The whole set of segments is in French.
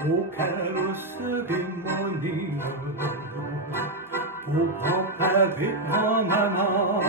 Pour quelle cérémonie Pour préparer un moment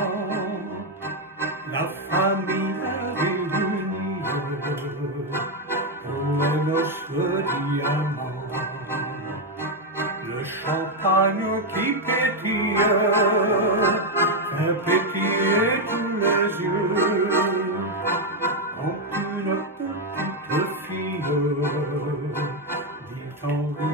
La famille est réunie Pour les noces diamants Le champagne qui pétille Fait pétiller tous les yeux.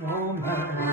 You're my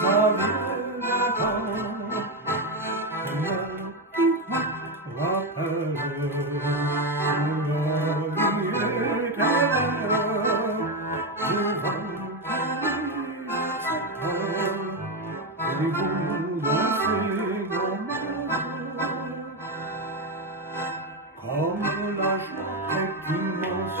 comme la joie est immense,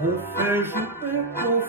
on fait jouer au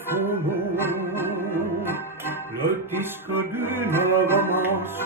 le disque d'une romance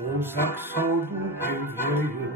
aux accents doux et vieilles.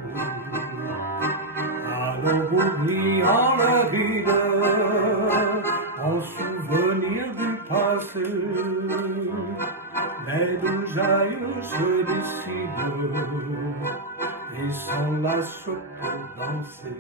Alors oubliant le vide, en souvenir du passé, les deux aïeux se décident ils sont là pour danser.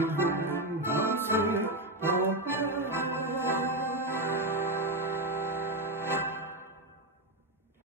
you.